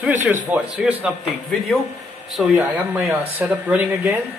So here's, here's voice. So here's an update video. So yeah, I have my uh, setup running again.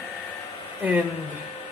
And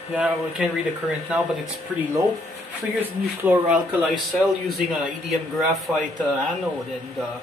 yeah, we can't read the current now, but it's pretty low. So here's the new chloralkali cell using a EDM graphite uh, anode and uh,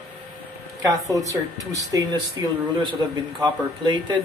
cathodes are two stainless steel rulers that have been copper plated.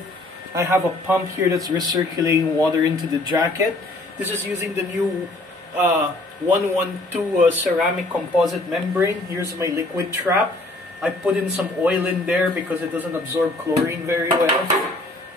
I have a pump here that's recirculating water into the jacket. This is using the new uh, 112 uh, ceramic composite membrane. Here's my liquid trap. I put in some oil in there because it doesn't absorb chlorine very well,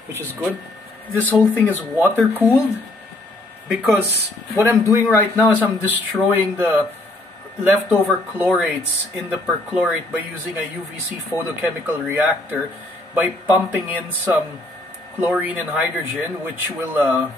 which is good. This whole thing is water cooled because what I'm doing right now is I'm destroying the leftover chlorates in the perchlorate by using a UVC photochemical reactor by pumping in some chlorine and hydrogen which will uh,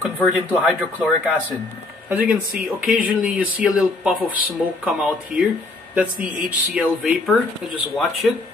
convert into hydrochloric acid. As you can see, occasionally you see a little puff of smoke come out here. That's the HCl vapor. Let's just watch it.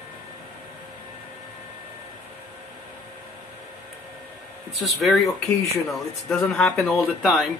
It's just very occasional. It doesn't happen all the time.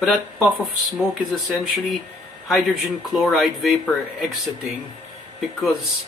But that puff of smoke is essentially hydrogen chloride vapor exiting because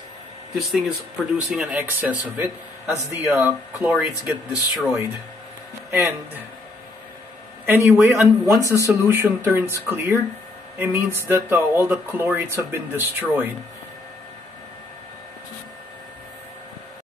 this thing is producing an excess of it as the uh, chlorates get destroyed. And anyway, and once the solution turns clear, it means that uh, all the chlorates have been destroyed.